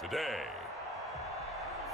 Today,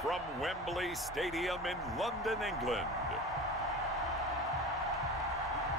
from Wembley Stadium in London, England,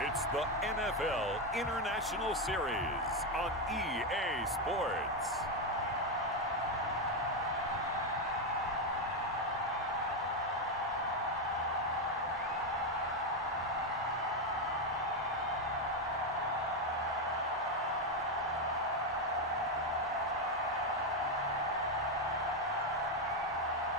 it's the NFL International Series on EA Sports.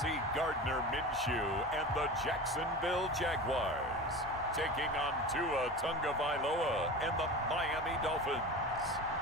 See Gardner Minshew and the Jacksonville Jaguars taking on Tua Tagovailoa and the Miami Dolphins.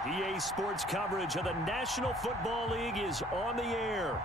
EA Sports coverage of the National Football League is on the air.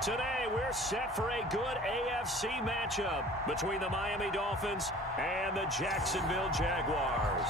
Today, we're set for a good AFC matchup between the Miami Dolphins and the Jacksonville Jaguars.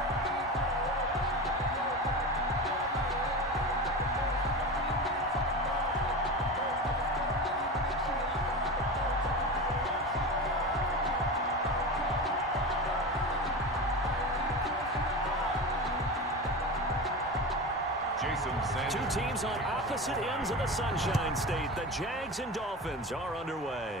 Jags and Dolphins are underway.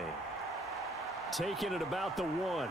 Taking it about the one.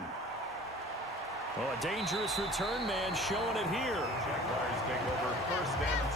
Oh, a dangerous return man showing it here. Jaguars take over first and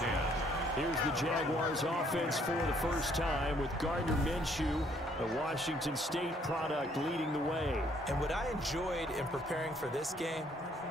10. Here's the Jaguars offense for the first time with Gardner Minshew, the Washington State product, leading the way. And what I enjoyed in preparing for this game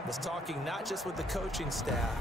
was talking not just with the coaching staff,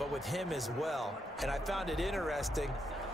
but with him as well. And I found it interesting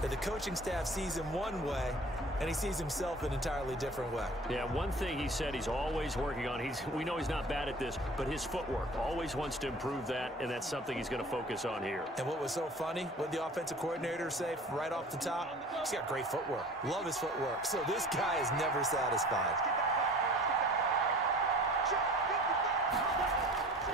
that the coaching staff sees him one way and he sees himself an entirely different way. Yeah, one thing he said he's always working on, he's we know he's not bad at this, but his footwork, always wants to improve that, and that's something he's going to focus on here. And what was so funny, what the offensive coordinator say right off the top, he's got great footwork. Love his footwork. So this guy is never satisfied.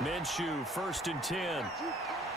Minshew, first and 10.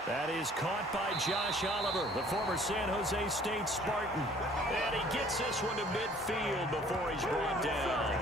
That is caught by Josh Oliver, the former San Jose State Spartan. And he gets this one to midfield before he's brought down.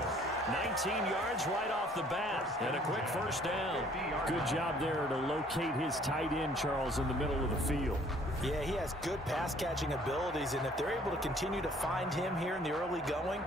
19 yards right off the bat, and a quick first down. Good job there to locate his tight end, Charles, in the middle of the field. Yeah, he has good pass-catching abilities, and if they're able to continue to find him here in the early going,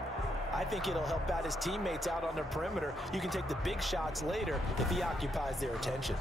I think it'll help out his teammates out on the perimeter. You can take the big shots later if he occupies their attention.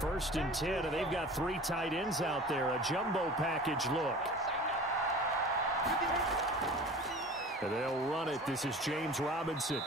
First and 10, and they've got three tight ends out there. A jumbo package look. And they'll run it. This is James Robinson.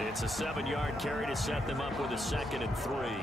It's a seven-yard carry to set them up with a second and three.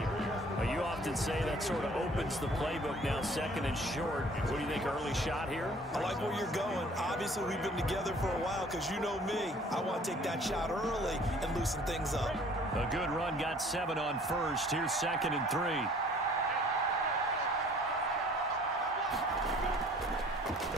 Well, you often say that sort of opens the playbook now, second and short. What do you think, early shot here? I like where you're going. Obviously, we've been together for a while because you know me. I want to take that shot early and loosen things up. A good run got seven on first. Here's second and three.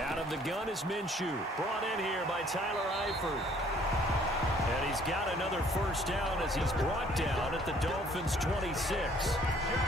Out of the gun is Minshew. Brought in here by Tyler Eifert. And he's got another first down as he's brought down at the Dolphins' 26.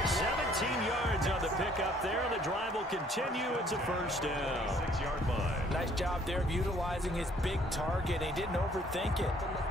17 yards on the pickup there. The drive will continue. It's a first down. Nice job there of utilizing his big target. He didn't overthink it.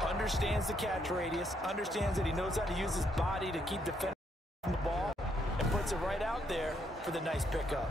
Understands the catch radius. Understands that he knows how to use his body to keep defenders from the ball. And puts it right out there for the nice pickup.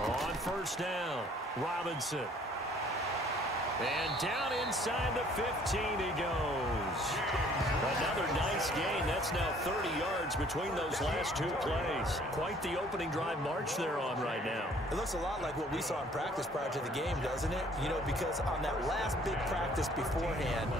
On first down, Robinson. And down inside the 15 he goes. Another nice gain. That's now 30 yards between those last two plays. Quite the opening drive march they're on right now. It looks a lot like what we saw in practice prior to the game, doesn't it? You know, because on that last big practice beforehand,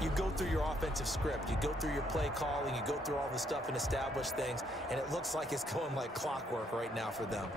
you go through your offensive script. You go through your play calling. You go through all the stuff and establish things. And it looks like it's going like clockwork right now for them.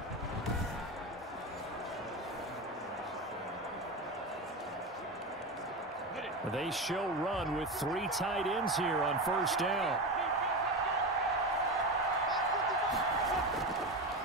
They show run with three tight ends here on first down.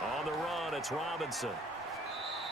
On the run, it's Robinson.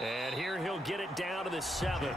And here he'll get it down to the seven.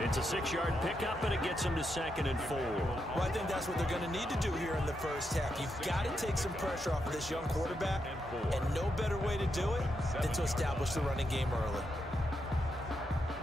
It's a six-yard pickup, and it gets him to second and four. Well, I think that's what they're going to need to do here in the first half. You've got to take some pressure off of this young quarterback, and no better way to do it than to establish the running game early.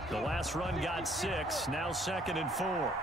The last run got six, now second and four.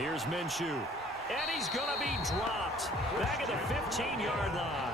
Here's Minshew. And he's going to be dropped back at the 15-yard line.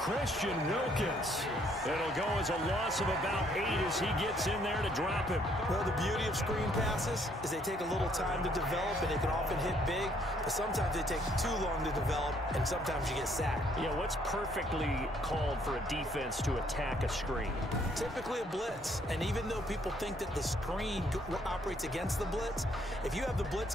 Christian Wilkins. It'll go as a loss of about eight as he gets in there to drop him. Well, the beauty of screen passes is they take a little time to develop, and they can often hit big, but sometimes they take too long to develop, and sometimes you get sacked. Yeah, what's perfectly called for a defense to attack a screen? Typically a blitz, and even though people think that the screen operates against the blitz, if you have the blitz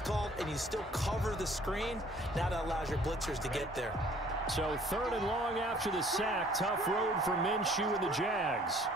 called and you still cover the screen, now that allows your blitzers to get there. So third and long after the sack. Tough road for Minshew and the Jags.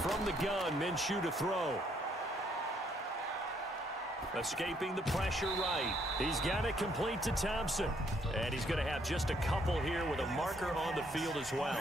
From the gun, Minshew to throw. Escaping the pressure right. He's got it complete to Thompson. And he's going to have just a couple here with a marker on the field as well.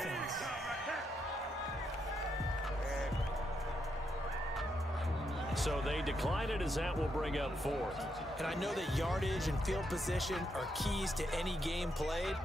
So they decline it as that will bring up fourth. And I know that yardage and field position are keys to any game played,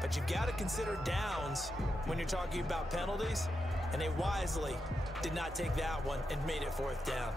but you've got to consider downs when you're talking about penalties, and they wisely did not take that one and made it fourth down.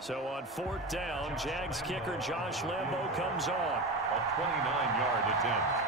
So on fourth down, Jags kicker Josh Lambo comes on. A 29-yard attempt.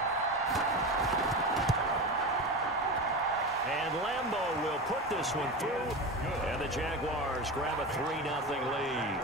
And Lambo will put this one through. And the Jaguars grab a 3-0 lead.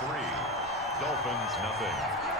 Three. Dolphins nothing.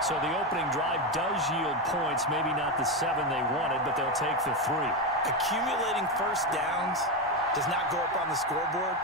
So the opening drive does yield points. Maybe not the seven they wanted, but they'll take the three. Accumulating first downs does not go up on the scoreboard,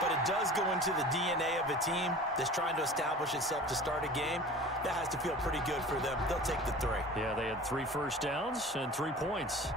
but it does go into the DNA of a team that's trying to establish itself to start a game. That has to feel pretty good for them. They'll take the three. Yeah, they had three first downs and three points.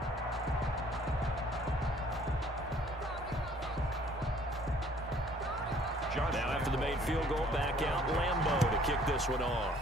Now after the made field goal, back out Lambo to kick this one off.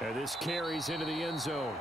And this carries into the end zone.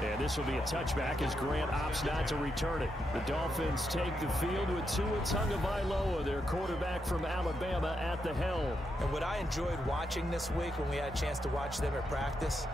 And this will be a touchback as Grant opts not to return it. The Dolphins take the field with Tua Tagovailoa, their quarterback from Alabama, at the helm. And what I enjoyed watching this week when we had a chance to watch them at practice,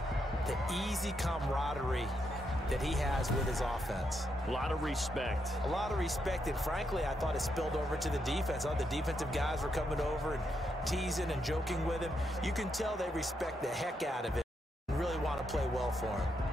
the easy camaraderie that he has with his offense. A lot of respect. A lot of respect, and frankly, I thought it spilled over to the defense. All the defensive guys were coming over and teasing and joking with him. You can tell they respect the heck out of it and really want to play well for him.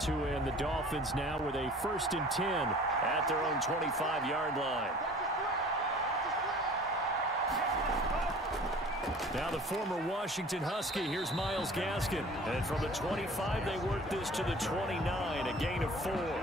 Tua and the Dolphins now with a first and 10 at their own 25-yard line. Now the former Washington Husky, here's Myles Gaskin. And from the 25, they work this to the 29, a gain of four.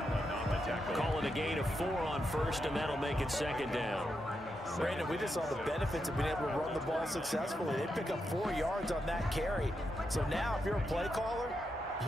Call it a gain of four on first, and that'll make it second down. Brandon, we just saw the benefits of being able to run the ball successfully. They pick up four yards on that carry. So now if you're a play caller,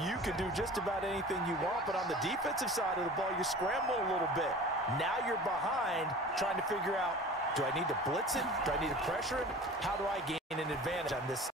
you can do just about anything you want, but on the defensive side of the ball, you scramble a little bit. Now you're behind trying to figure out, do I need to blitz it? Do I need to pressure it? How do I gain an advantage on this?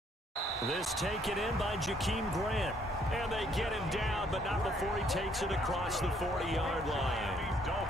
This taken in by Jakeem Grant. And they get him down, but not before he takes it across the 40-yard line.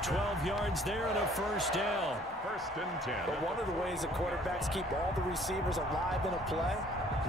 12 yards there and a first down. First and 10. But one of the ways that quarterbacks keep all the receivers alive in a play,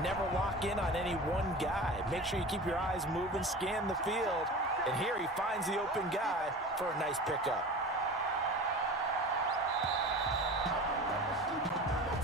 never lock in on any one guy. Make sure you keep your eyes moving, scan the field, and here he finds the open guy for a nice pickup.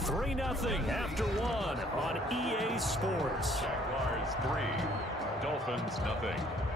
3-0 after one on EA Sports. Jaguars 3. Dolphins nothing.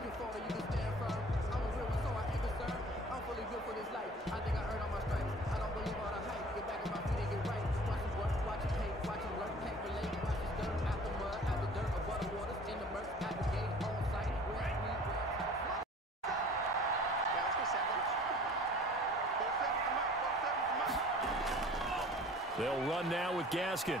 They'll run now with Gaskin.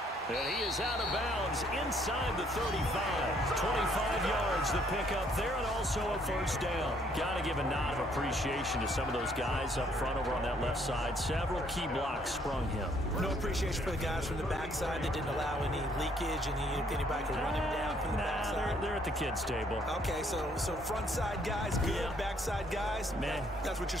And he is out of bounds inside the 35. 25 yards the pickup there and also a first down. Got to give a nod of appreciation to some of those guys up front over on that left side. Several key blocks sprung him. No appreciation for the guys from the backside that didn't allow any leakage, any anybody could run him down from the nah, backside. They're, they're at the kids' table. Okay, so so front side guys good, Yeah. backside guys, Man. that's what you're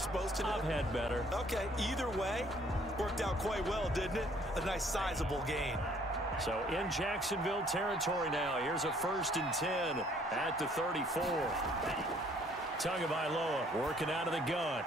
supposed to do. I've had better. Okay, either way, worked out quite well, didn't it? A nice sizable gain. So in Jacksonville territory now. Here's a first and 10 at the 34. Tagovailoa working out of the gun.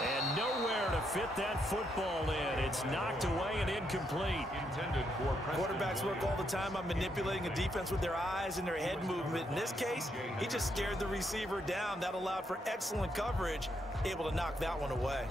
And nowhere to fit that football in. It's knocked away and incomplete. Intended for Quarterbacks work all the time on manipulating a defense with their eyes and their head movement. In this case, he just scared the receiver down. That allowed for excellent coverage, able to knock that one away.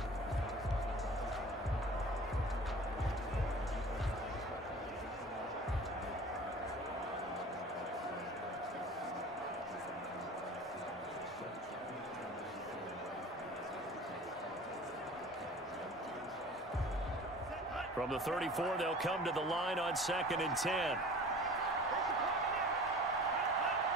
The 34, they'll come to the line on second and 10.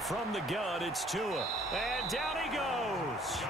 From the gun, it's Tua. And down he goes.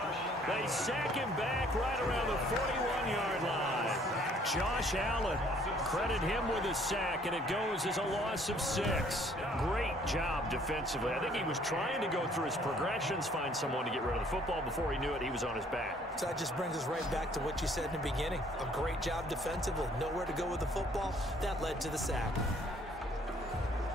They sack him back right around the 41-yard line. Josh Allen, credit him with a sack, and it goes as a loss of six. Great job defensively. I think he was trying to go through his progressions, find someone to get rid of the football. Before he knew it, he was on his back. So that just brings us right back to what you said in the beginning. A great job defensively, nowhere to go with the football. That led to the sack.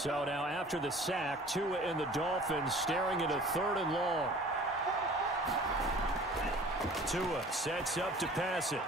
So now after the sack, Tua and the Dolphins staring at a third and long. Tua sets up to pass it.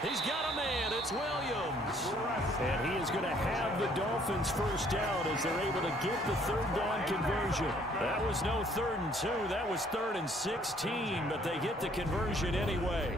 He's got a man. It's Williams. And he is going to have the Dolphins first down as they're able to get the third down conversion. That was no third and two. That was third and 16, but they get the conversion anyway.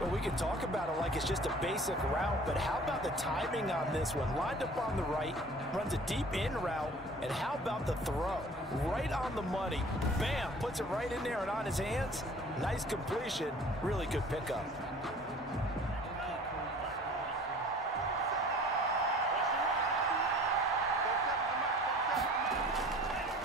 Well, we can talk about it like it's just a basic route, but how about the timing on this one? Lined up on the right, runs a deep in route, and how about the throw? Right on the money. Bam, puts it right in there and on his hands. Nice completion, really good pickup.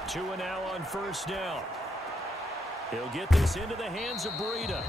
Tua and now on first down. He'll get this into the hands of Breida.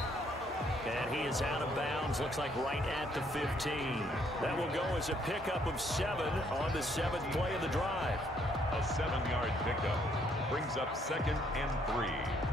And he is out of bounds, looks like right at the 15. That will go as a pickup of seven on the seventh play of the drive. A seven-yard pickup brings up second and three.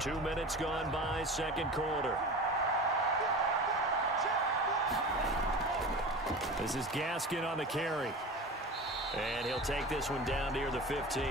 Two minutes gone by, second quarter. This is Gaskin on the carry. And he'll take this one down near the 15.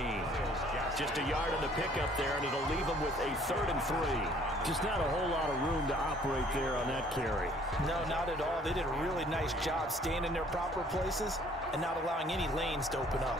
Just a yard in the pickup there, and it'll leave him with a third and three. Just not a whole lot of room to operate there on that carry. No, not at all. They did a really nice job staying in their proper places and not allowing any lanes to open up.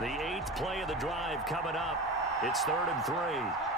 The eighth play of the drive coming up. It's third and three.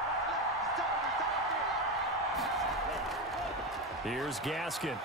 Here's Gaskin.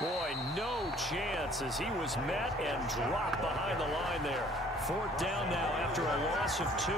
Boy, no chance as he was met and dropped behind the line there. Fourth down now after a loss of two.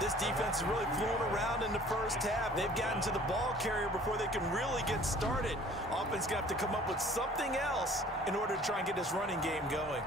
This defense is really fooling around in the first half. They've gotten to the ball carrier before they can really get started. Offense going to have to come up with something else in order to try and get this running game going.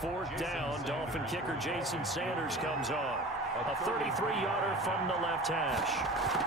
Fourth down, Dolphin kicker Jason Sanders comes on. A 33-yarder from the left hash.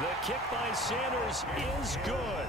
The kick by Sanders is good.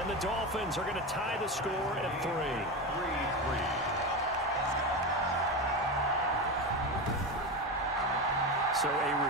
And the Dolphins are going to tie the score at three.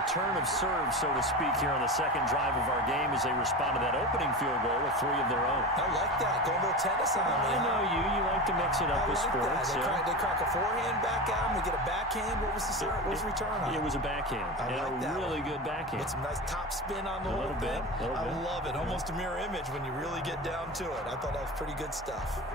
Return of serve, so to speak, here on the second drive of our game as they respond to that opening field goal with three of their own. I like that. Go a little tennis on me. I know you. You like to mix it up I with like sports. that. They, yeah. crack, they crack a forehand back out, and we get a backhand. What was the serve? What was the return on? It was a backhand. I and like a that really one. good backhand. With some nice top spin on the A whole little bit, thing. I bit. love it. Almost a mirror image when you really get down to it. I thought that was pretty good stuff.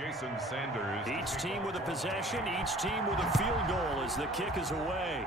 Jason Sanders. Each team with a possession, each team with a field goal as the kick is away.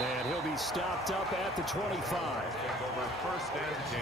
And he'll be stopped up at the 25. Take over first and 10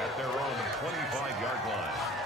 at their own 25-yard line.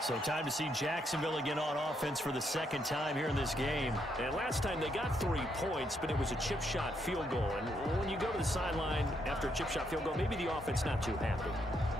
So time to see Jacksonville again on offense for the second time here in this game. And last time they got three points, but it was a chip shot field goal. And when you go to the sideline after a chip shot field goal, maybe the offense not too happy.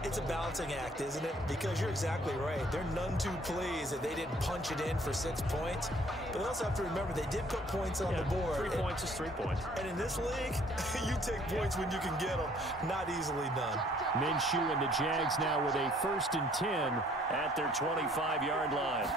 It's a balancing act, isn't it? Because you're exactly right. They're none too pleased that they didn't punch it in for six points. But they also have to remember they did put points on Yeah, the board. Three And- points is three points. And in this league, you take points when you can get them. Not easily done. Minshew and the Jags now with a first and 10 at their 25-yard line.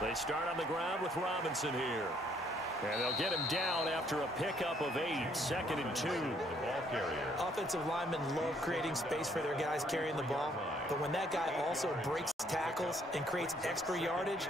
They start on the ground with Robinson here. And they'll get him down after a pickup of eight, second and two. The ball carrier. Offensive linemen love creating space for their guys carrying the ball. But when that guy also breaks tackles and creates extra yardage,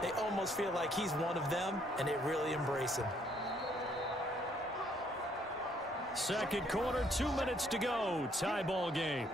they almost feel like he's one of them, and they really embrace him. Second quarter, two minutes to go. Tie ball game.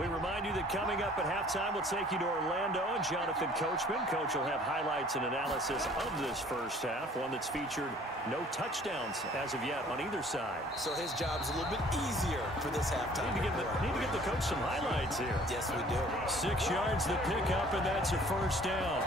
We remind you that coming up at halftime, we'll take you to Orlando and Jonathan Coachman. Coach will have highlights and analysis of this first half, one that's featured no touchdowns as of yet on either side. So his job's a little bit easier for this halftime. Need to give the, need to give the coach some highlights here. Yes, we do. Six yards the pickup, and that's a first down.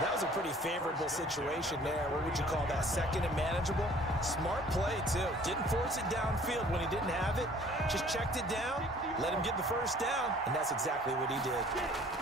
That was a pretty favorable situation there. What would you call that? Second and manageable? Smart play, too. Didn't force it downfield when he didn't have it. Just checked it down, let him get the first down, and that's exactly what he did.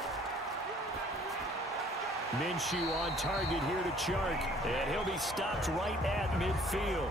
Minshew on target here to Chark, and he'll be stopped right at midfield.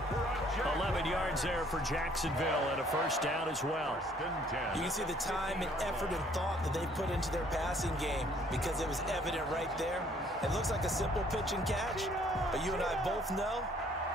11 yards there for Jacksonville, and a first down as well. First and 10. You can see the time and effort and thought that they put into their passing game because it was evident right there. It looks like a simple pitch and catch, but you and I both know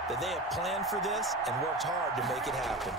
that they have planned for this and worked hard to make it happen.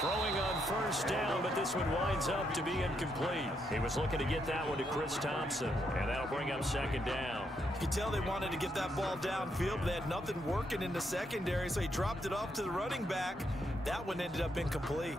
Throwing on first down, but this one winds up to be incomplete. He was looking to get that one to Chris Thompson, and that'll bring up second down. You can tell they wanted to get that ball downfield, but they had nothing working in the secondary, so he dropped it off to the running back. That one ended up incomplete.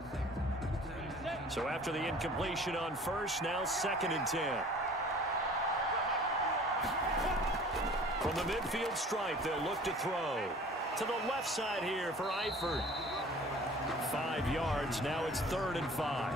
So after the incompletion on first, now second and 10. From the midfield stripe, they'll look to throw. To the left side here for Eifert. Five yards. Now it's third and five.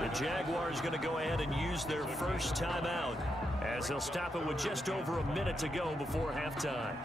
The Jaguars going to go ahead and use their first timeout as they'll stop it with just over a minute to go before halftime.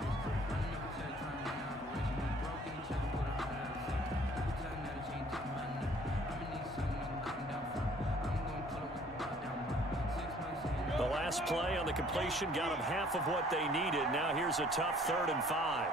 The last play on the completion got them half of what they needed. Now here's a tough third and five.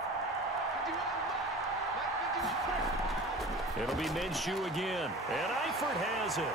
It'll be Minshew again. And Eifert has it.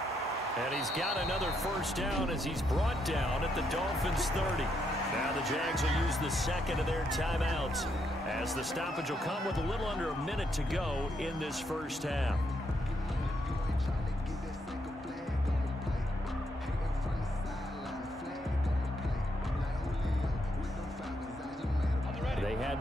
And he's got another first down as he's brought down at the Dolphins 30. Now the Jags will use the second of their timeouts as the stoppage will come with a little under a minute to go in this first half.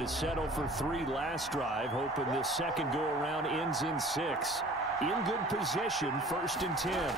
To settle for three last drive, hoping this second go-around ends in six. In good position, first and ten.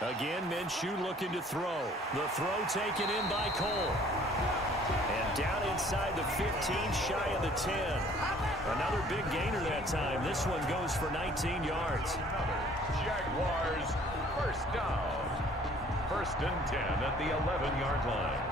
Again, Minshew looking to throw. The throw taken in by Cole. And down inside the 15, shy of the 10. Another big gainer that time. This one goes for 19 yards. Jaguars first down. First and 10 at the 11-yard line.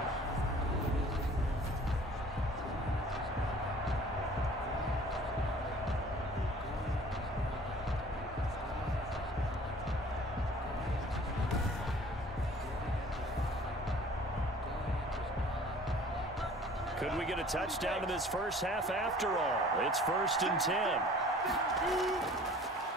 Touchdown in this first half after all? It's first and 10.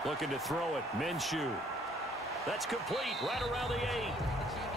Looking to throw it. Minshew. That's complete right around the eight.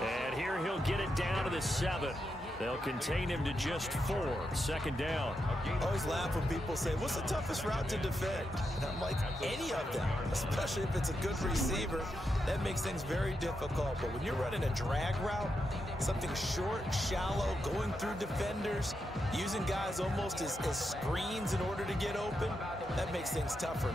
And here he'll get it down to the seven. They'll contain him to just four. Second down. I always laugh when people say, what's the toughest route to defend? And I'm like, any of them, especially if it's a good receiver. That makes things very difficult. But when you're running a drag route, something short, shallow, going through defenders, using guys almost as, as screens in order to get open, that makes things tougher.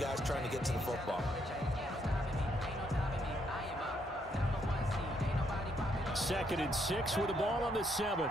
Guys trying to get to the football. Second and six with the ball on the seven.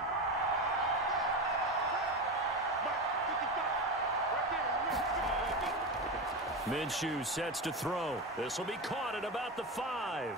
Minshew sets to throw. This will be caught at about the five.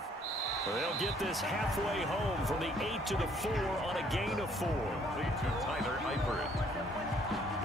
They'll get this halfway home from the eight to the four on a gain of four. To Tyler Eifert.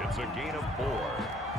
It's a gain of four.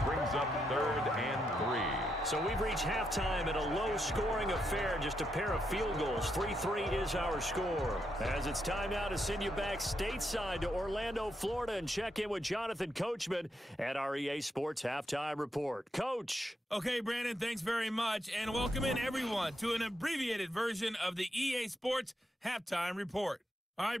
Brings up third and three. So we've reached halftime in a low-scoring affair, just a pair of field goals. 3-3 is our score. As it's time now to send you back stateside to Orlando, Florida, and check in with Jonathan Coachman at our EA Sports Halftime Report. Coach. Okay, Brandon, thanks very much, and welcome in everyone to an abbreviated version of the EA Sports Halftime Report. All right,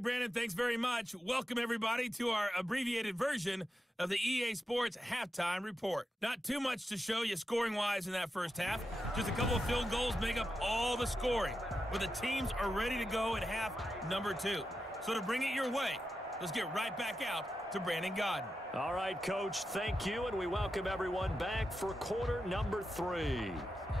Brandon, thanks very much. Welcome everybody to our abbreviated version of the EA Sports halftime report. Not too much to show you scoring wise in that first half. Just a couple of field goals make up all the scoring, but the teams are ready to go at half number two. So to bring it your way, let's get right back out to Brandon Gaudin. All right, Coach, thank you, and we welcome everyone back for quarter number three.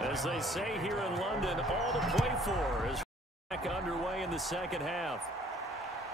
As they say here in London, all to play for is back underway in the second half.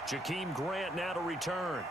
Jakeem Grant now to return.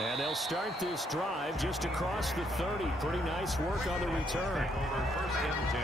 And they'll start this drive just across the 30. Pretty nice work on the return. First and 10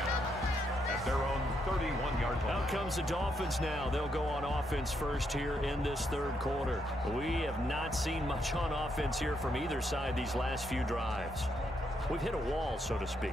at their own 31-yard line. Out comes the Dolphins now. They'll go on offense first here in this third quarter. We have not seen much on offense here from either side these last few drives. We've hit a wall, so to speak.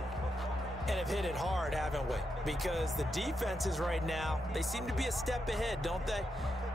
And have hit it hard, haven't we? Because the defenses right now, they seem to be a step ahead, don't they?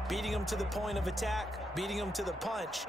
Beating them to the point of attack, beating them to the punch.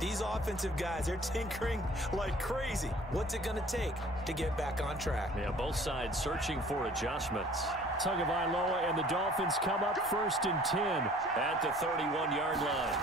These offensive guys, they're tinkering like crazy. What's it going to take to get back on track? Yeah, both sides searching for adjustments. Tug of Tagovailoa and the Dolphins come up first and 10 at the 31-yard line.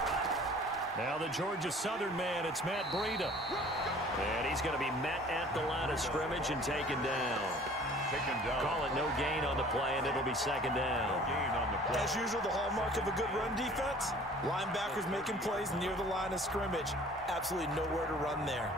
Now the Georgia Southern man, it's Matt Breida. And he's going to be met at the line of scrimmage and taken down. Taken down. Call it no gain on the play, and it'll be second down. Gain on the play. As usual, the hallmark of a good run defense, linebackers making plays near the line of scrimmage. Absolutely nowhere to run there.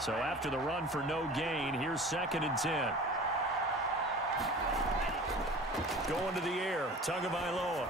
So after the run for no gain, here's second and 10. Going to the air, Tagovailoa.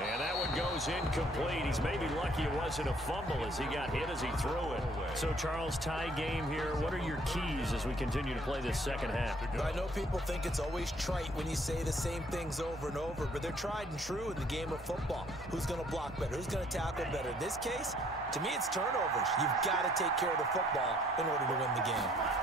And that one goes incomplete. He's maybe lucky it wasn't a fumble as he got hit as he threw it. So, Charles, tie game here. What are your keys as we continue to play this second half? I know people think it's always trite when you say the same things over and over, but they're tried and true in the game of football. Who's going to block better? Who's going to tackle better? In this case, to me, it's turnovers. You've got to take care of the football in order to win the game.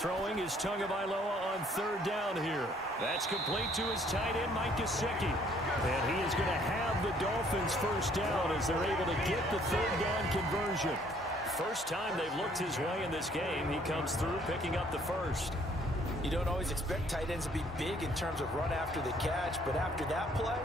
Throwing his Tagovailoa on third down here. That's complete to his tight end, Mike Gesicki. And he is going to have the Dolphins first down as they're able to get the third down conversion. First time they've looked his way in this game. He comes through picking up the first. You don't always expect tight ends to be big in terms of run after the catch, but after that play,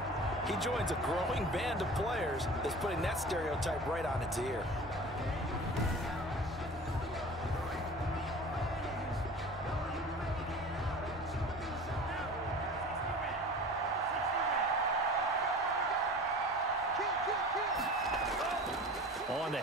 he joins a growing band of players that's putting that stereotype right on its ear.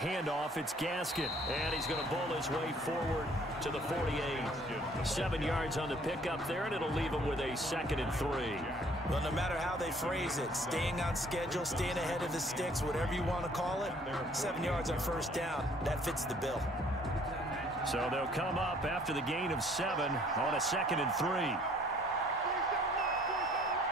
Handoff, it's Gaskin. And he's going to bowl his way forward to the 48. Seven yards on the pickup there, and it'll leave him with a second and three. Well, no matter how they phrase it, staying on schedule, staying ahead of the sticks, whatever you want to call it, seven yards on first down, that fits the bill. So they'll come up after the gain of seven on a second and three.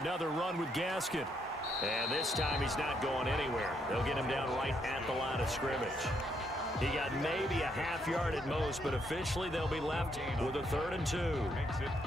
Another run with Gaskin. And this time he's not going anywhere. They'll get him down right at the line of scrimmage. He got maybe a half yard at most, but officially they'll be left with a third and two.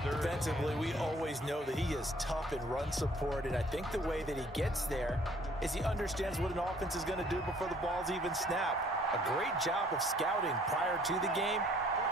Defensively, we always know that he is tough in run support, and I think the way that he gets there is he understands what an offense is going to do before the ball's even snapped. A great job of scouting prior to the game,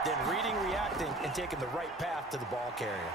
then reading, reacting, and taking the right path to the ball carrier.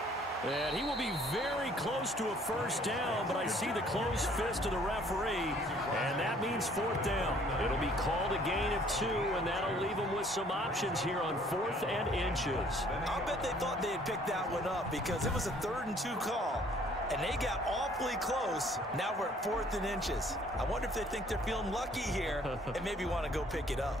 And he will be very close to a first down, but I see the closed fist of the referee, and that means fourth down. It'll be called a gain of two, and that'll leave them with some options here on fourth and inches. I'll bet they thought they had picked that one up because it was a third and two call, and they got awfully close. Now we're at fourth and inches. I wonder if they think they're feeling lucky here and maybe want to go pick it up.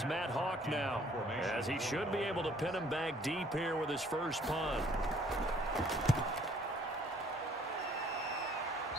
Matt Haack now, as he should be able to pin him back deep here with his first punt.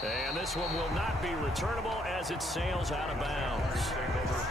And this one will not be returnable as it sails out of bounds.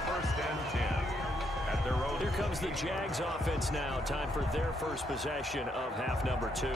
First and 10 at their own. Here comes the Jags offense now. Time for their first possession of half number two.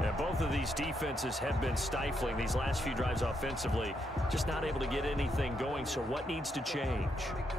And both of these defenses have been stifling these last few drives offensively. Just not able to get anything going. So what needs to change?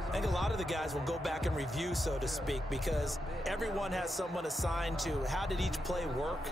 I think a lot of the guys will go back and review, so to speak, because everyone has someone assigned to how did each play work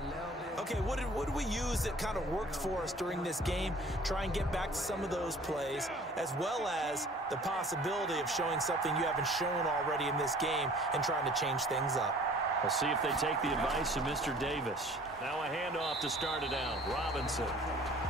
okay, what did, what did we use that kind of worked for us during this game? Try and get back to some of those plays, as well as the possibility of showing something you haven't shown already in this game and trying to change things up. We'll see if they take the advice of Mr. Davis. Now a handoff to start it out. Robinson.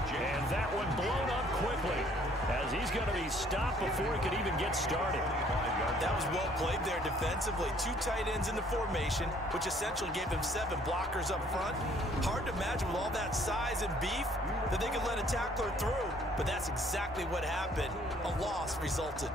And that one blown up quickly as he's going to be stopped before he could even get started. That was well played there defensively. Two tight ends in the formation, which essentially gave him seven blockers up front. Hard to imagine with all that size and beef that they could let a tackler through, but that's exactly what happened. A loss resulted.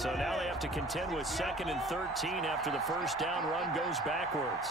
So now they have to contend with second and 13 after the first down run goes backwards.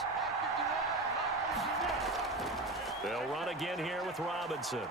They'll run again here with Robinson.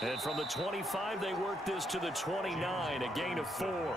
And from the 25, they work this to the 29, a gain of four.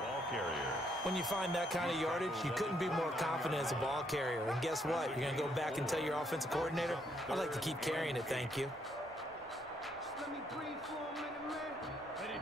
When you find that kind of yardage, you couldn't be more confident as a ball carrier. And guess what? You're going to go back and tell your offensive coordinator, I'd like to keep carrying it, thank you.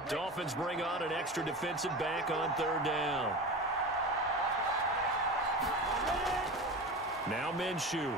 Dolphins bring on an extra defensive back on third down. Now Minshew.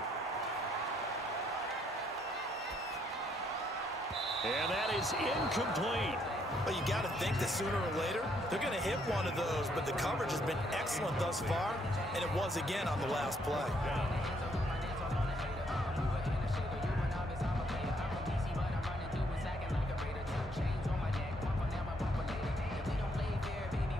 And that is incomplete. But you got to think that sooner or later, they're going to hit one of those. But the coverage has been excellent thus far, and it was again on the last play.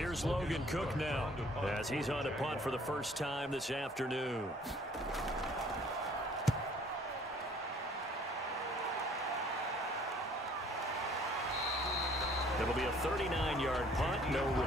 Here's Logan Cooke now as he's on to punt for the first time this afternoon.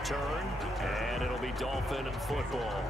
Return, and it'll be Dolphin football.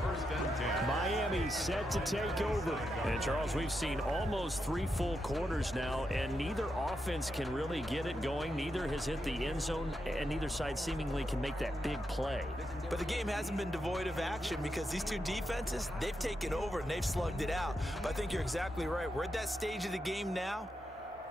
Miami set to take over. And, Charles, we've seen almost three full quarters now, and neither offense can really get it going. Neither has hit the end zone, and neither side seemingly can make that big play. But the game hasn't been devoid of action because these two defenses, they've taken over and they've slugged it out. But I think you're exactly right. We're at that stage of the game now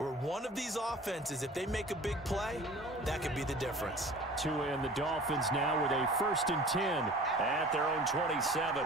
where one of these offenses, if they make a big play, that could be the difference. Tua in the Dolphins now with a first and 10 at their own 27.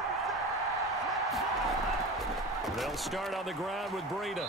They'll start on the ground with Breida.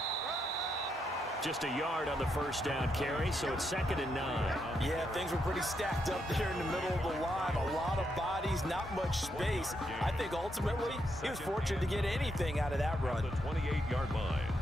Just a yard on the first down carry, so it's second and nine. Yeah, things were pretty stacked up there in the middle of the line. A lot of bodies, not much space. I think ultimately he was fortunate to get anything out of that run. The 28-yard line.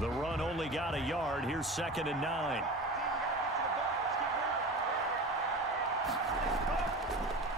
The run only got a yard. Here's second and nine.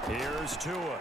Here's Tua.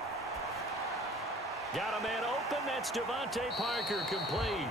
Got a man open. That's DeVante Parker complete.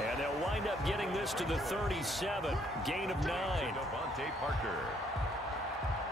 And they'll wind up getting this to the 37. Gain of nine. DeVante Parker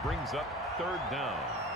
brings up third down.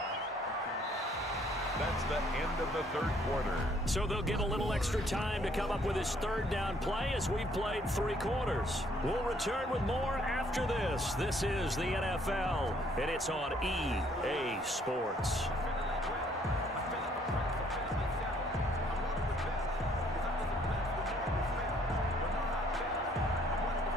That's the end of the third quarter. So they'll get a little extra time to come up with his third down play as we've played three quarters. We'll return with more after this. This is the NFL, and it's on EA Sports.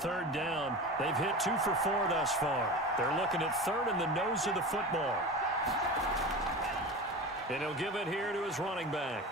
Third down. They've hit two for four thus far. They're looking at third in the nose of the football. And he'll give it here to his running back.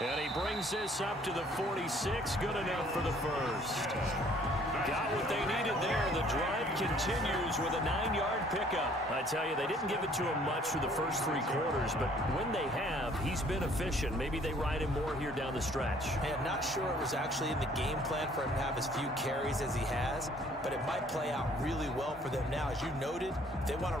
And he brings this up to the 46. Good enough for the first. Got what they needed there. The drive continues with a nine-yard pickup. I tell you, they didn't give it to him much for the first three quarters, but when they have, he's been efficient. Maybe they ride him more here down the stretch. And not sure it was actually in the game plan for him to have as few carries as he has, but it might play out really well for them now. As you noted, if they want to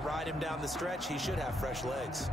ride him down the stretch, he should have fresh legs.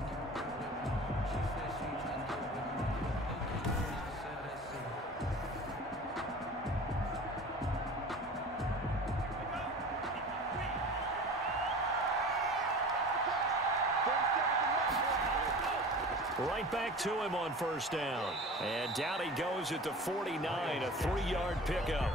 On first down. And down he goes at the 49, a three-yard pickup.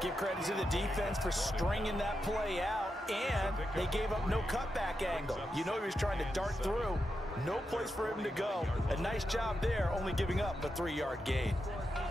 Give credit to the defense for stringing that play out, and they gave up no cutback angle. You know he was trying to dart through. No place for him to go. A nice job there, only giving up a three-yard gain.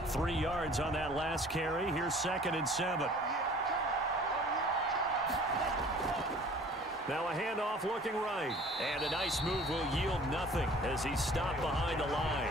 Three yards on that last carry. Here's second and seven. Now a handoff looking right. And a nice move will yield nothing as he's stopped behind the line.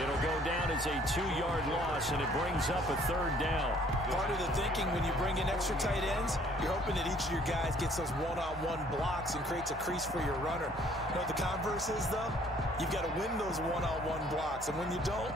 It'll go down as a two-yard loss, and it brings up a third down. Part of the thinking when you bring in extra tight ends, you're hoping that each of your guys gets those one-on-one -on -one blocks and creates a crease for your runner. You know the converse is, though? You've got to win those one-on-one -on -one blocks, and when you don't,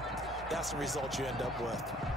that's the result you end up with.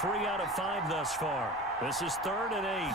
Three out of five thus far. This is third and eight.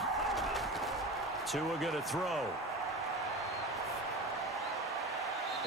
Tua going to throw.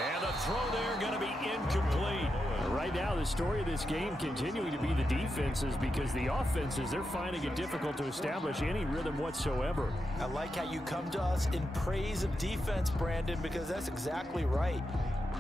And the throw there going to be incomplete. Right now, the story of this game continuing to be the defenses because the offenses, they're finding it difficult to establish any rhythm whatsoever. I like how you come to us in praise of defense, Brandon, because that's exactly right.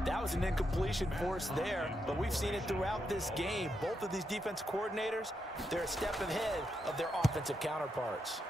That was an incompletion force there, but we've seen it throughout this game. Both of these defense coordinators, they're a step ahead of their offensive counterparts.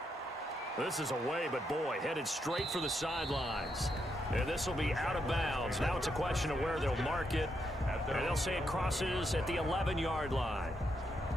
This is away, but boy, headed straight for the sidelines. And this will be out of bounds. Now it's a question of where they'll mark it. And they'll say it crosses at the 11-yard line.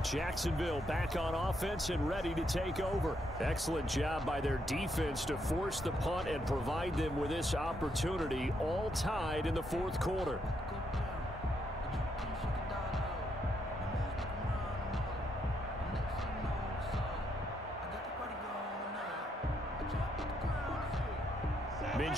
Jacksonville back on offense and ready to take over. Excellent job by their defense to force the punt and provide them with this opportunity, all tied in the fourth quarter.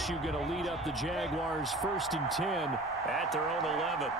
Minshew going to lead up the Jaguars first and 10 at their own 11.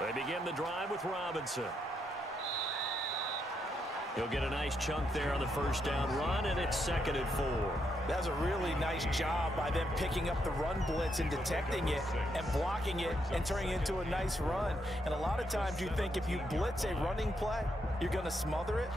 They begin the drive with Robinson. He'll get a nice chunk there on the first down run, and it's second and four. That was a really nice job by them picking up the run blitz and detecting it and blocking it and turning it into a nice run. And a lot of times you think if you blitz a running play, you're going to smother it.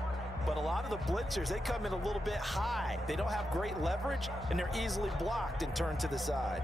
But a lot of the blitzers, they come in a little bit high. They don't have great leverage, and they're easily blocked and turned to the side.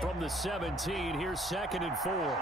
From the 17, here's second and four.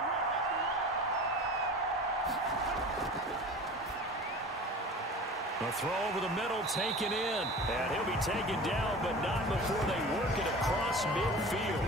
A throw over the middle, taken in. And he'll be taken down, but not before they work it across midfield.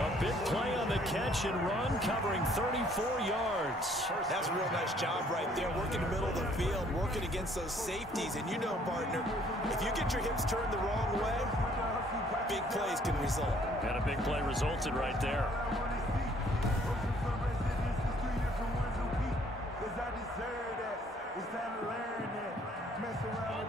A big play on the catch and run, covering 34 yards. That's a real nice job right there, working the middle of the field, working against those safeties. And you know, partner, if you get your hips turned the wrong way, big plays can result. And a big play resulted right there.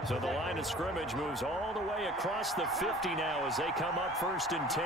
So the line of scrimmage moves all the way across the 50 now as they come up first and 10.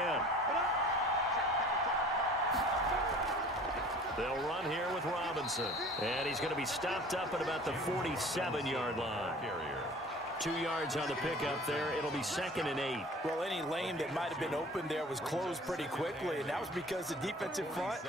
They'll run here with Robinson. And he's going to be stopped up at about the 47-yard line. Two yards on the pickup there. It'll be second and eight. Well, any lane that might have been open there was closed pretty quickly, and that was because the defensive front,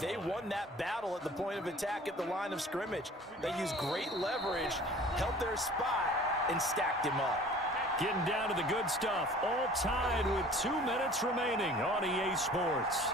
they won that battle at the point of attack at the line of scrimmage. They used great leverage, held their spot, and stacked him up. Getting down to the good stuff. All tied with two minutes remaining on EA Sports.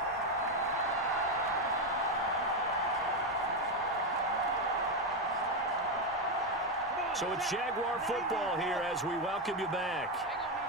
So it's Jaguar football here as we welcome you back.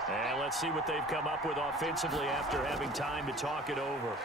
And let's see what they've come up with offensively after having time to talk it over.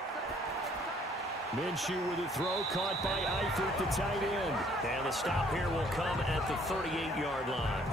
Minshew with a throw caught by Eifert, the tight end. And the stop here will come at the 38-yard line.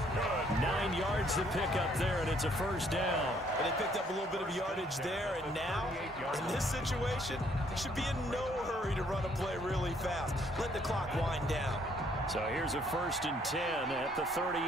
Nine yards to pick up there, and it's a first down. And they picked up a little bit of yardage there, and now, in this situation, should be in no hurry to run a play really fast. Let the clock wind down. So here's a first and 10 at the 38.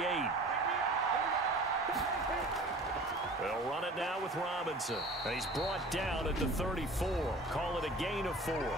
They'll run it now with Robinson. And he's brought down at the 34. Call it a gain of four.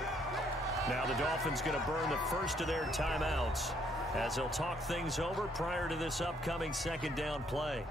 Now the Dolphins going to burn the first of their timeouts as they'll talk things over prior to this upcoming second down play.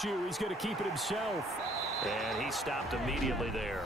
He's going to keep it himself. And he stopped immediately there.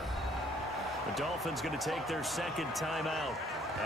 The Dolphins going to take their second timeout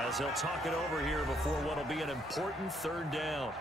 as they'll talk it over here before what will be an important third down.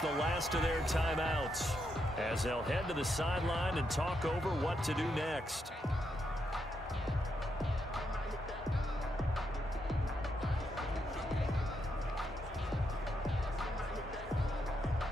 The last of their timeouts as they'll head to the sideline and talk over what to do next.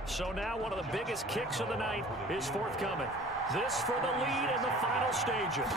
So now one of the biggest kicks of the night is forthcoming. This for the lead in the final stages.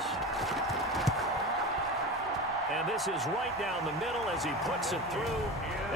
And this is right down the middle as he puts it through.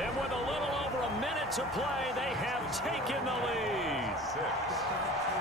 And with a little minute to play, they have taken the lead. Six.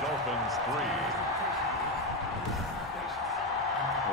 Dolphins three.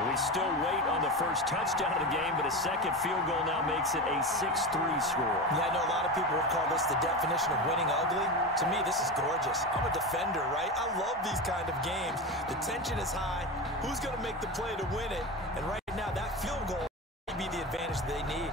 We still wait on the first touchdown of the game, but a second field goal now makes it a 6-3 score. Yeah, I know a lot of people would call this the definition of winning ugly. To me, this is gorgeous. I'm a defender, right? I love these kind of games. The tension is high. Who's going to make the play to win it? And right now, that field goal may be the advantage they need.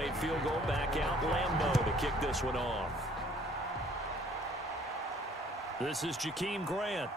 Made field goal, back out Lambo to kick this one off. This is Jakeem Grant.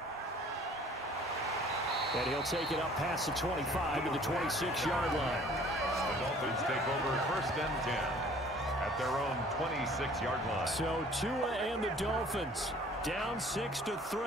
And he'll take it up past the 25 to the 26-yard line. The Dolphins take over first and 10 at their own 26-yard line. So Tua and the Dolphins down 6 to 3,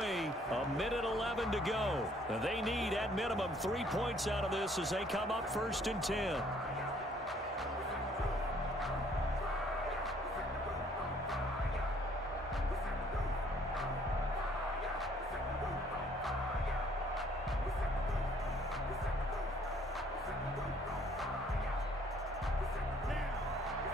a minute 11 to go. They need at minimum three points out of this as they come up first and 10.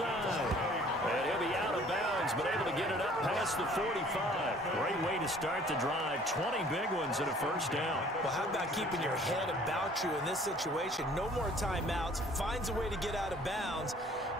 And he'll be out of bounds, but able to get it up past the 45. Great way to start the drive. 20 big ones and a first down. Well, how about keeping your head about you in this situation? No more timeouts. Finds a way to get out of bounds.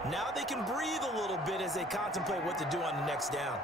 Now they can breathe a little bit as they contemplate what to do on the next down.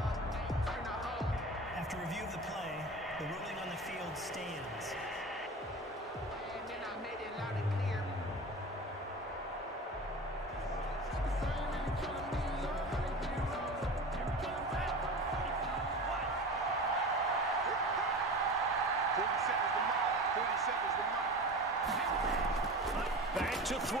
To throw.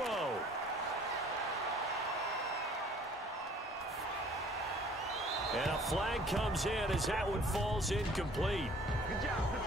And a flag comes in as that one falls incomplete.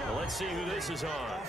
Well, let's see who this is on.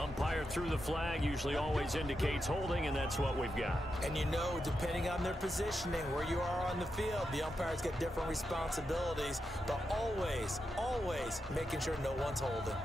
Umpire threw the flag usually always indicates holding, and that's what we've got. And you know, depending on their positioning, where you are on the field, the umpires get different responsibilities, but always, always making sure no one's holding.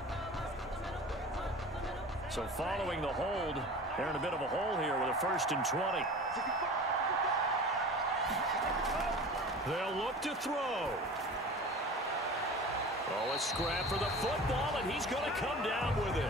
So following the hold, they're in a bit of a hole here with a first and 20. They'll look to throw. Oh, a scrap for the football, and he's going to come down with it.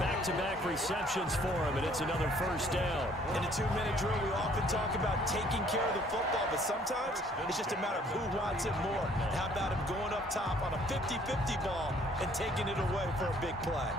Back-to-back -back receptions for him, and it's another first down. In a two-minute drill, we often talk about taking care of the football, but sometimes it's just a matter of who wants it more. How about him going up top on a 50-50 ball and taking it away for a big play?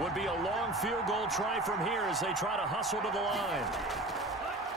Would be a long field goal try from here as they try to hustle to the line.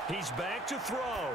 He's back to throw.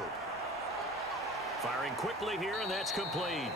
Firing quickly here, and that's complete.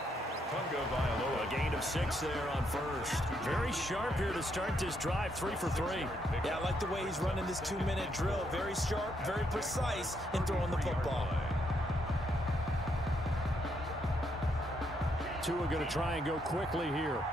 A gain of six there on first. Very sharp here to start this drive, three for three. Yeah, I like the way he's running this two-minute drill. Very sharp, very precise in throwing the football. Tua going to try and go quickly here.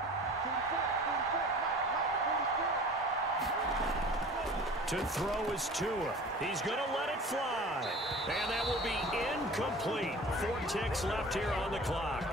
To throw is Tua. He's going to let it fly. And that will be incomplete. Four ticks left here on the clock.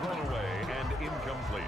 Thrown away and incomplete.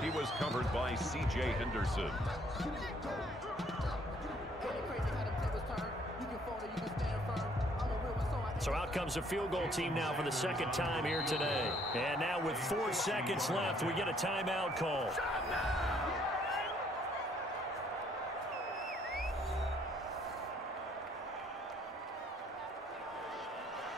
He was covered by C.J. Henderson. So out comes the field goal team now for the second time here today. And now with four seconds left, we get a timeout call.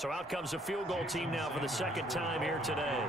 So out comes the field goal team now for the second time here today.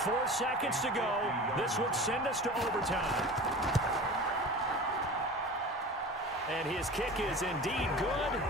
Four seconds to go. This would send us to overtime. And his kick is indeed good.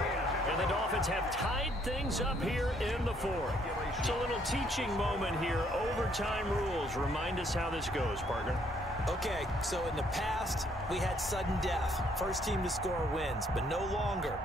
And the Dolphins have tied things up here in the fourth. It's a little teaching moment here. Overtime rules. Remind us how this goes, partner. Okay, so in the past, we had sudden death. First team to score wins, but no longer.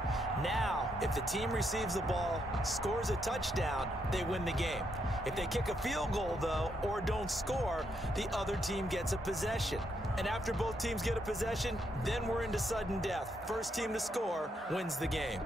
Now, if the team receives the ball, scores a touchdown, they win the game. If they kick a field goal, though, or don't score, the other team gets a possession. And after both teams get a possession, then we're into sudden death. First team to score wins the game.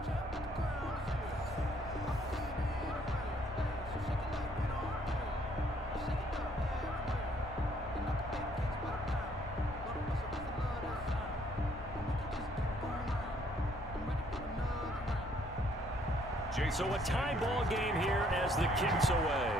So a tie ball game here as the kick's away.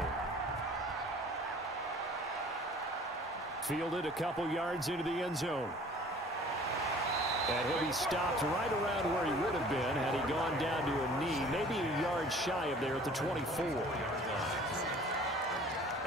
Fielded a couple yards into the end zone. And he'll be stopped right around where he would have been had he gone down to a knee, maybe a yard shy of there at the 24.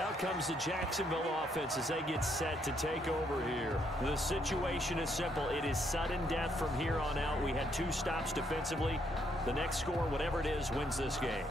Out comes the Jacksonville offense as they get set to take over here. The situation is simple. It is sudden death from here on out. We had two stops defensively. The next score, whatever it is, wins this game.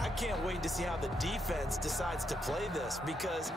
I can't wait to see how the defense decides to play this because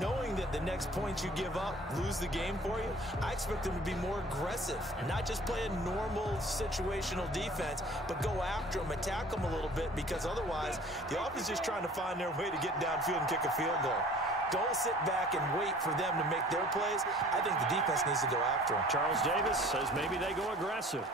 knowing that the next point you give up lose the game for you, I expect them to be more aggressive, not just play a normal situational defense, but go after them, attack them a little bit because otherwise the offense is just trying to find their way to get downfield and kick a field goal. Don't sit back and wait for them to make their plays. I think the defense needs to go after them. Charles Davis says maybe they go aggressive.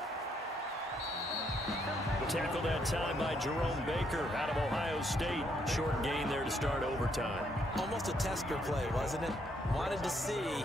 Tackled that time by Jerome Baker out of Ohio State. Short gain there to start overtime. Almost a tester play, wasn't it? Wanted to see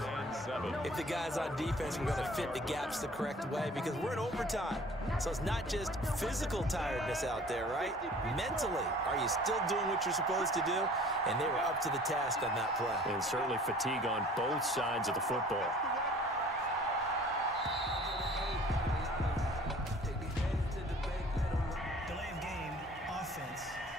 if the guys on defense were going to fit the gaps the correct way because we're in overtime. So it's not just physical tiredness out there, right? Mentally, are you still doing what you're supposed to do? And they were up to the task on that play. And certainly fatigue on both sides of the football.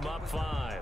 Him up five.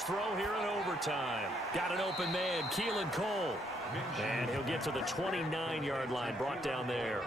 First throw here in overtime. Got an open man, Keelan Cole. And he'll get to the 29-yard line, brought down there.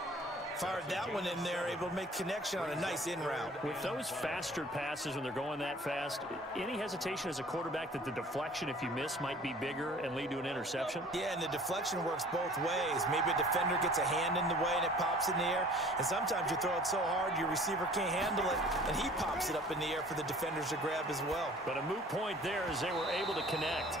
Fired that one in there, able to make connection on a nice in route. With those faster passes when they're going that fast, any hesitation as a quarterback that the deflection, if you miss, might be bigger and lead to an interception? Yeah, and the deflection works both ways. Maybe a defender gets a hand in the way and it pops in the air. And sometimes you throw it so hard your receiver can't handle it, and he pops it up in the air for the defenders to grab as well. But a moot point there as they were able to connect.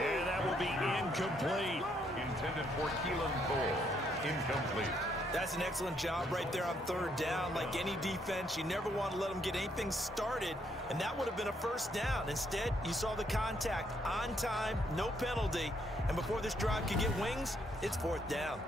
And that will be incomplete. Intended for Keelan Cole. Incomplete. That's an excellent job right there on third down. Like any defense, you never want to let them get anything started, and that would have been a first down. Instead, you saw the contact on time, no penalty, and before this drive could get wings, it's fourth down.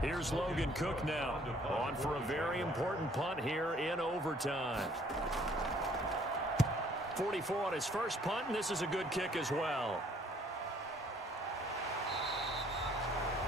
Here's Logan Cooke now, on for a very important punt here in overtime. 44 on his first punt, and this is a good kick as well.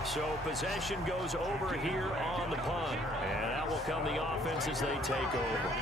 So possession goes over here on the punt, and that will come the offense as they take over.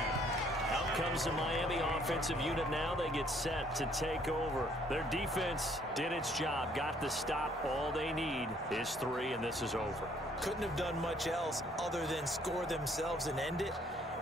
Out comes the Miami offensive unit now. They get set to take over. Their defense did its job, got the stop. All they need is three, and this is over. Couldn't have done much else other than score themselves and end it.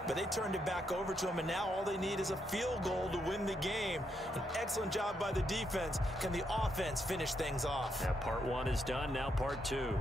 But they turned it back over to him, and now all they need is a field goal to win the game. An excellent job by the defense. Can the offense finish things off? Yeah, part one is done. Now part two.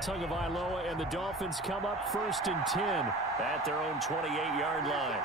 Tagovailoa and the Dolphins come up first and 10 at their own 28-yard line.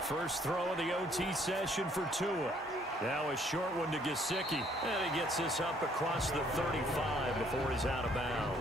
First throw of the OT session for Tua. Now a short one to Gesicki. And he gets this up across the 35 before he's out of bounds.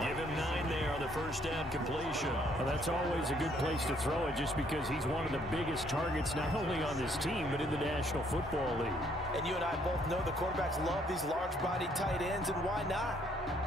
Give him nine there on the first down completion. Well, that's always a good place to throw it just because he's one of the biggest targets not only on this team but in the National Football League. And you and I both know the quarterbacks love these large-bodied tight ends, and why not?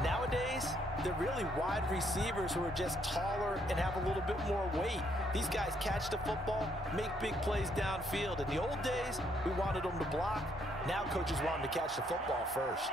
Nowadays, they're really wide receivers who are just taller and have a little bit more weight. These guys catch the football, make big plays downfield. In the old days, we wanted them to block. Now coaches want them to catch the football first.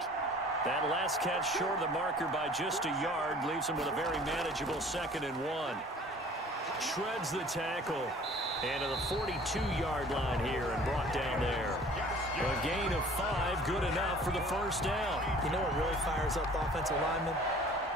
That last catch short of the marker by just a yard leaves him with a very manageable second and one. Shreds the tackle. And to the 42-yard line here and brought down there. A gain of five, good enough for the first down. You know what really fires up offensive linemen?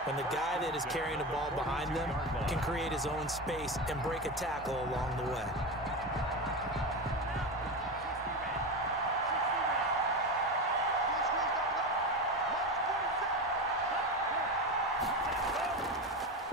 When the guy that is carrying the ball behind them can create his own space and break a tackle along the way.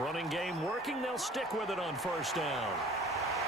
Running game working. They'll stick with it on first down.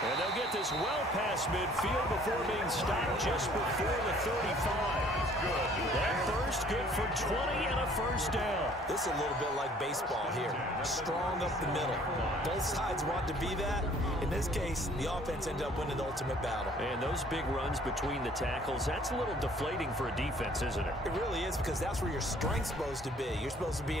And they'll get this well past midfield before being stopped just before the 35. That first good for 20 and a first down. This is a little bit like baseball here. Strong up the middle. Both sides want to be that. In this case, the offense ended up winning the ultimate battle. And those big runs between the tackles, that's a little deflating for a defense, isn't it? It really is because that's where your strength's supposed to be. You're supposed to be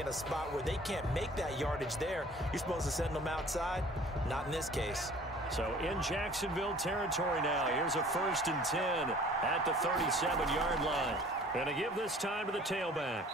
in a spot where they can't make that yardage there. You're supposed to send them outside. Not in this case. So in Jacksonville territory now. Here's a first and 10 at the 37-yard line. And to give this time to the tailback.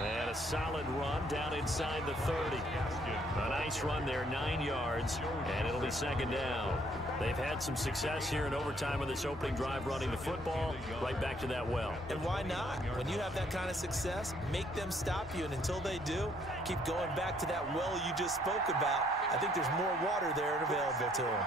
And a solid run down inside the 30. A nice run there, nine yards, and it'll be second down. They've had some success here in overtime with this opening drive running the football right back to that well. And why not? When you have that kind of success, make them stop you. And until they do, keep going back to that well you just spoke about. I think there's more water there available to them.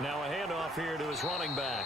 Now a handoff here to his running back.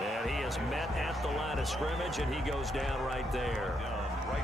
And he is met at the line of scrimmage, and he goes down right there.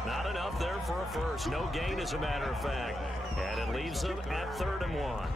Not enough there for a first. No gain, as a matter of fact. And it leaves them at third and one.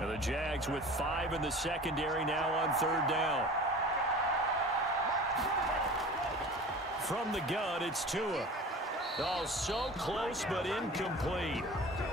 And the Jags with five in the secondary now on third down. From the gun, it's Tua. Oh, so close but incomplete.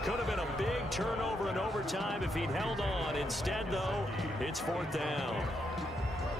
Could have been a big turnover in overtime if he'd held on. Instead, though, it's fourth down.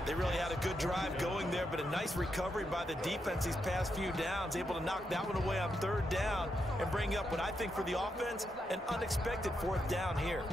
They really had a good drive going there, but a nice recovery by the defense these past few downs, able to knock that one away on third down and bring up what I think for the offense, an unexpected fourth down here.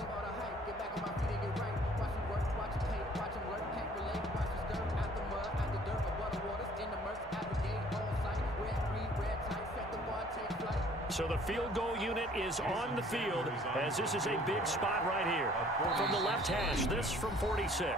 So the field goal unit is on the field as this is a big spot right here. From the left hash, this from 46.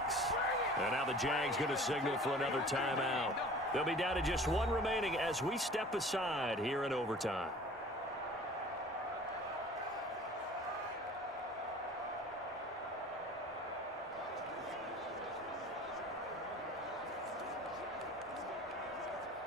And now the Jags going to signal for another timeout. They'll be down to just one remaining as we step aside here in overtime.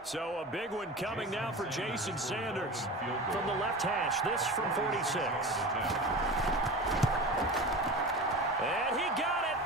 So a big one coming now for Jason Sanders. From the left hash, this from 46. And he got it.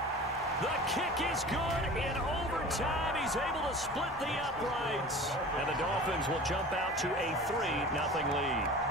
The kick is good in overtime. He's able to split the uprights. And the Dolphins will jump out to a 3-0 lead.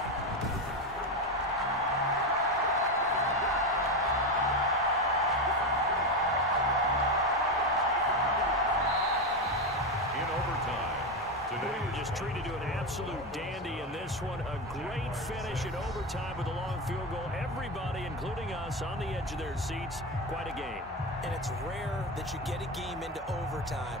Including us, on the edge of their seats. Quite a game. And it's rare that you get a game into overtime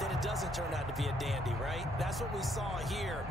that it doesn't turn out to be a dandy, right? That's what we saw here.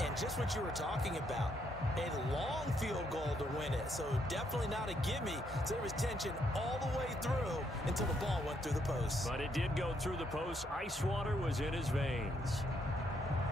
And just what you were talking about, a long field goal to win it. So definitely not a gimme. So there was tension all the way through until the ball went through the post. But it did go through the post. Ice water was in his veins.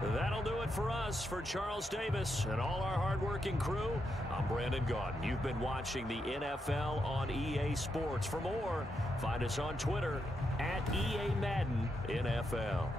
That'll do it for us. For Charles Davis and all our hardworking crew, I'm Brandon Gaudin. You've been watching the NFL on EA Sports. For more, find us on Twitter at EA Madden NFL.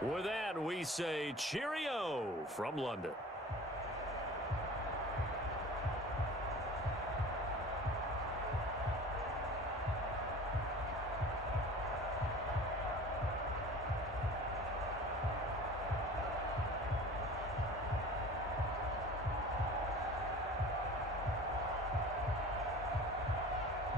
With that, we say cheerio from London.